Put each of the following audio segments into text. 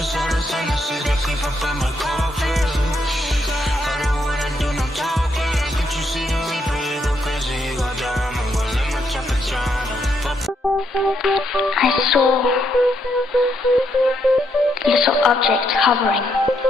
I saw little objects hovering.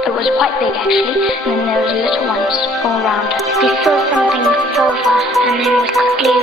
It was quite big actually, and then there was little ones all around. We saw something silver, and then we quickly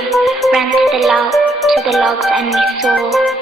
ran to the to the logs, and we saw